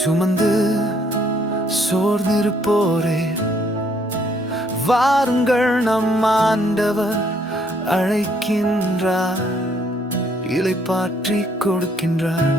சுமந்து சோர்ந்திருப்போரே. வாருங்கள் நம் ஆண்டவர் அழைக்கின்றார் இலை பாற்றி கொடுக்கின்றார்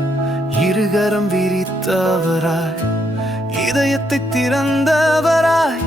இருகரம் விரித்தவராய் இதயத்தை திறந்தவராய்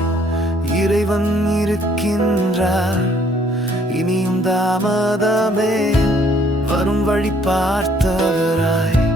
இறைவன் இருக்கின்றார். இனியும் தாமதமே வரும் வழி பார்த்தவராய்.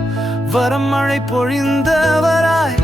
வரமழை பொழிந்தவராய்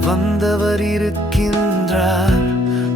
வந்தவர் இருக்கின்றார்.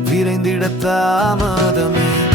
விரைந்திட தாமதமே.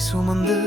சுமை சுமந்து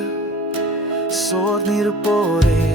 சோர்ந்திருப்போரே.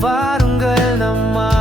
வாருங்கள் நம்மா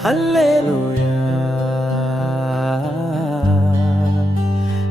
Hallelujah.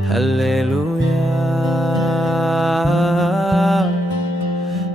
Hallelujah.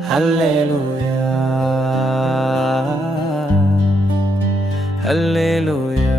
Hallelujah. Hallelujah.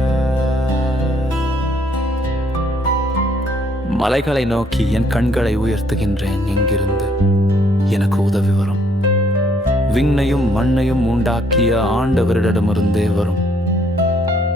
மலைகளை நோக்கி என் கண்களை உயர்த்துகின்றேன் இங்கிருந்து எனக்கு உதவி வரும் விண்ணையும் மண்ணையும் உண்டாக்கிய ஆண்டவரிடமிருந்தே வரும்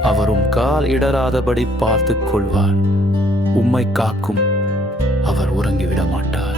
அவரும் கால் இடராதபடி பார்த்துக் கொள்வார். உம்மை காக்கும் அவர் உறங்கிவிட மாட்டார்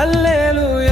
அல்லேலூயா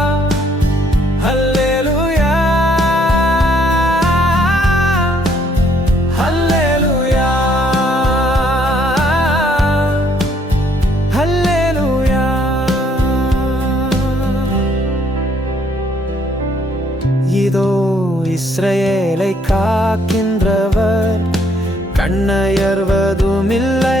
உணர்வதும் இல்லை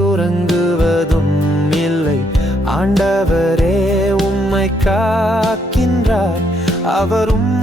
உறங்குவதும் இல்லை ஆண்டவரே உம்மை காக்கின்றார் அவரும்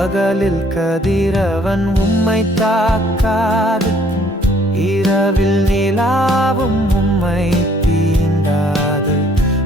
பகலில் கதிரவன் உம்மை தாக்காது. இரவில் நிலாவும் உம்மை தீண்டாது.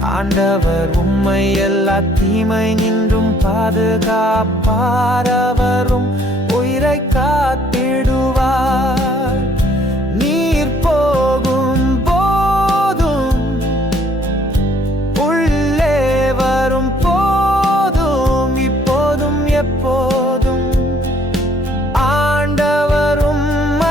ஆண்டவர் உம்மை எல்லா தீமை நின்றும் பாதுகாப்பார் அவரும் உயிரை காத்திடுவார்.